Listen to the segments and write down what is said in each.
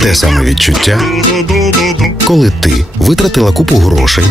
Те саме відчуття, коли ти витратила купу грошей,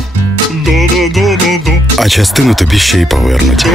а частину тобі ще й повернуть.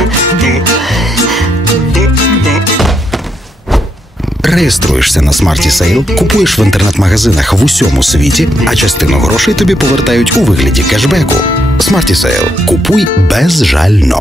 Реєструєшся на Smarty Sale, купуєш в інтернет-магазинах в усьому світі, а частину грошей тобі повертають у вигляді кешбеку. Smarty Sale Купуй безжально.